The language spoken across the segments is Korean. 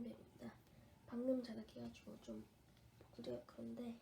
살인배입니다. 방금 자각해가지고 좀 그래요. 그런데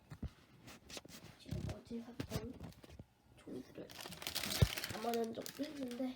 지금 어제 샀던 종이들을 담아놓은 적도 있는데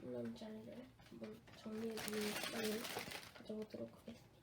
전남자리를 한번 정리해보는 시간을 가져보도록 하겠습니다.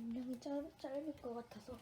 분량이 짧, 짧을 것 같아서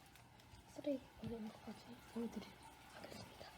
쓰레기 버리는 것까지 보여드리도록 하겠습니다.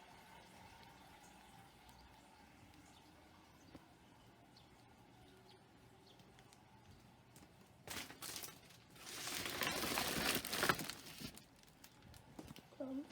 그럼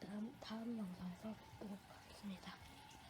다음, 다음 영상에서 뵙도록 하겠습니다.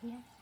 안녕.